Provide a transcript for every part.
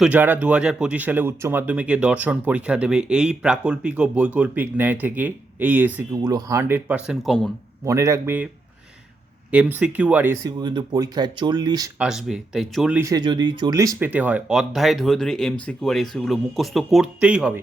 তো যারা দু হাজার পঁচিশ সালে উচ্চ মাধ্যমিকে দর্শন পরীক্ষা দেবে, এই প্রাকল্পিক ও বৈকল্পিক ন্যায় থেকে এই এসিকিউগুলো হান্ড্রেড পার্সেন্ট কমন। মনে রাখবে, এমসিকিউ আর এসিকিউ কিন্তু পরীক্ষায় চল্লিশ আসবে। তাই চল্লিশে যদি চল্লিশ পেতে হয়, অধ্যায় ধরে ধরে এমসিকিউ আর এসিগুলো মুখস্থ করতেই হবে।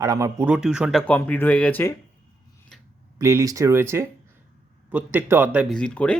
আর আমার পুরো টিউশনটা কমপ্লিট হয়ে গেছে প্লে লিস্টে রয়েছে। প্রত্যেকটা অধ্যায় ভিজিট করে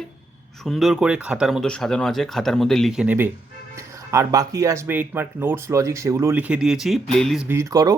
সুন্দর করে খাতার মতো সাজানো আছে, খাতার মধ্যে লিখে নেবে। আর বাকি আসবে এইট মার্ক নোটস লজিক সেগুলোও লিখে দিয়েছি। প্লে লিস্ট ভিজিট করো।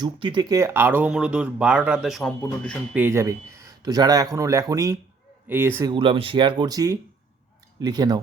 যুক্তি থেকে আরও মূলদোষ বারোটা অধ্যায় সম্পূর্ণ টিউশন পেয়ে যাবে। তো যারা এখনও লেখনি, এই এসেগুলো আমি শেয়ার করছি, লিখে নাও।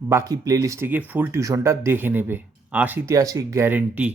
বাকি প্লে লিস্টে গিয়ে ফুল টিউশনটা দেখে নেবে। আশিতে আশি গ্যারেন্টি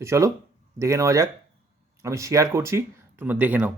তো চলো, দেখে নেওয়া যাক। আমি শেয়ার করছি, তোমরা দেখে নাও।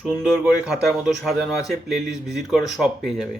সুন্দর করে খাতার মতো সাজানো আছে প্লে লিস্ট ভিজিট করে সব পেয়ে যাবে।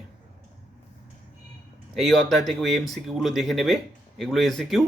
এই অধ্যায় থেকে ওই এমসিকিউগুলো দেখে নেবে, এগুলো এসিকিউ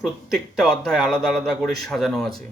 প্রত্যেকটা অধ্যায় আলাদা আলাদা করে সাজানো আছে।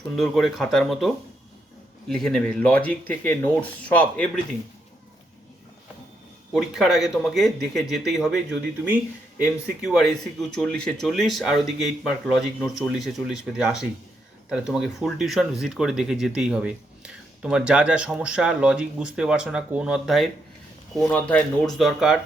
সুন্দর করে খাতার মতো লিখে নেবে। লজিক থেকে নোটস সব এভরিথিং পরীক্ষার আগে তোমাকে দেখে যেতেই হবে। যদি তুমি এমসিকিউ আর এসিকিউ চল্লিশে চল্লিশ, আর ওদিকে এইট মার্ক লজিক নোট চল্লিশে চল্লিশ পেতে আসি তাহলে তোমাকে ফুল টিউশন ভিজিট করে দেখে যেতেই হবে। তোমার যা যা সমস্যা লজিক বুঝতে পারছ না কোন অধ্যায়ের কোন অধ্যায়ের নোটস দরকার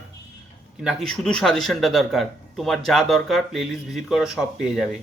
নাকি শুধু সাজেশনটা দরকার, তোমার যা দরকার প্লেলিস্ট ভিজিট করো, সব পেয়ে যাবে।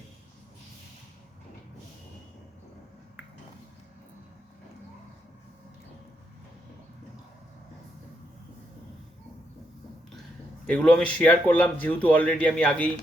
এগুলো আমি শেয়ার করলাম, যেহেতু অলরেডি আমি আগেই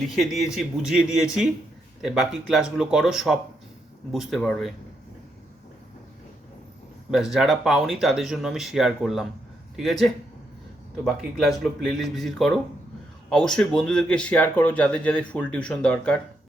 লিখে দিয়েছি, বুঝিয়ে দিয়েছি, তাই বাকি ক্লাসগুলো করো, সব বুঝতে পারবে। ব্যাস, যারা পাওনি তাদের জন্য আমি শেয়ার করলাম, ঠিক আছে? তো বাকি ক্লাসগুলো প্লেলিস্ট ভিজিট করো। অবশ্যই বন্ধুদেরকে শেয়ার করো, যাদের যাদের ফুল টিউশন দরকার।